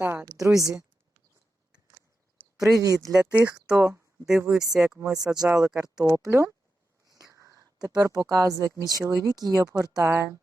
Так, друзі. Привіт для тих, хто дивився, як ми саджали картоплю. Тепер показую, як мій чоловік її обгортає.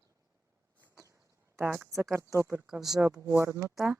Так, це картопелька вже обгорнута.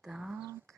Так.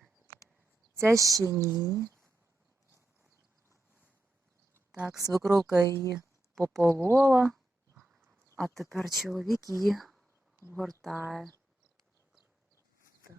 Ця ще ні. Так, свекровка її пополола, а тепер чоловік її обгортає. Так.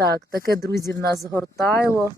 Так, таке, друзі, в нас гортайло.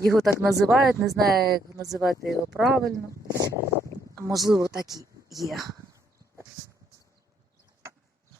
Його так називають, не знаю, як називати його правильно. Можливо, так і є.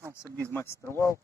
Сам собі змайстрував.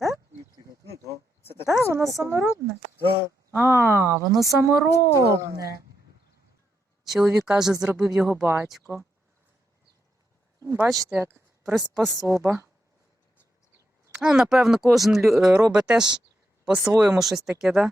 Да? І Ну, да. Це Так, все воно саморобне. Да. А, воно саморобне. Чоловік каже, зробив його батько. Ну, Бачите, як приспособа. Ну, напевно, кожен лю- е, робить теж по-своєму щось таке, да?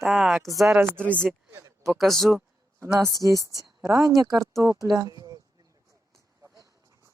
Так, зараз, друзі, покажу. У нас є рання картопля.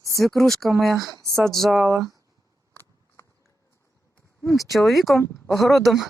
Свекрушка моя саджала. З чоловіком, огородом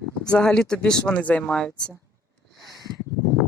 взагалі-то більш вони займаються.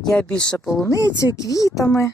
Я більше полуницею, квітами,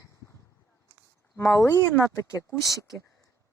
малина, таке кущики.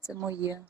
Це моє.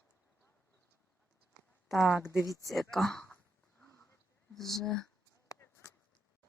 Так, дивіться, яка вже.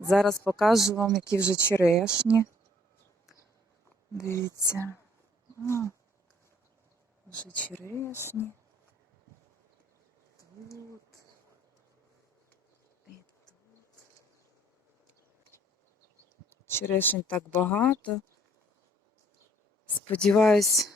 Зараз покажу вам, які вже черешні. Дивіться. А, вже черешні. Тут. І тут. Черешень так багато. Сподіваюсь,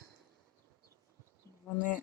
вони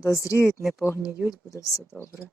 дозріють, не погніють, буде все добре.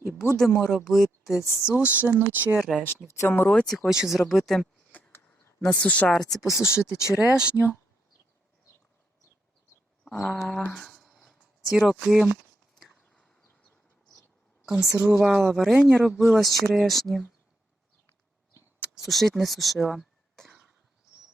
І будемо робити сушену черешню. В цьому році хочу зробити на сушарці, посушити черешню. А ті роки консервувала варення, робила з черешні. Сушить не сушила.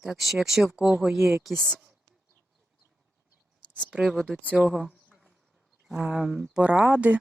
Так що, якщо в кого є якісь з приводу цього ем, поради,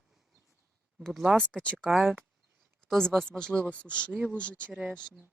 будь ласка, чекаю. Хто з вас, можливо, сушив уже черешню?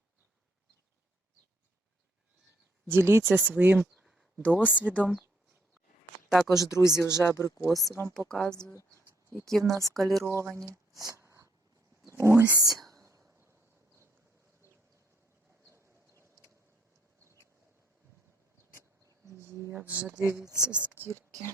Діліться своїм досвідом. Також, друзі, вже абрикоси вам показую, які в нас каліровані. Ось. Є вже, дивіться, скільки.